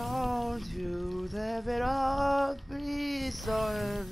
Don't you live it up, please, the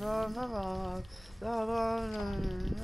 rock, the one-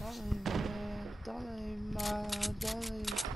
Don't leave me, don't leave don't leave.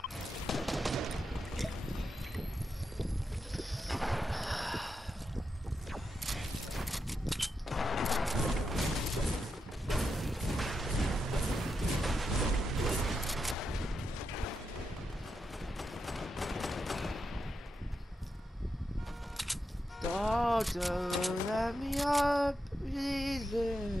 Oh, don't let me up, please. uh,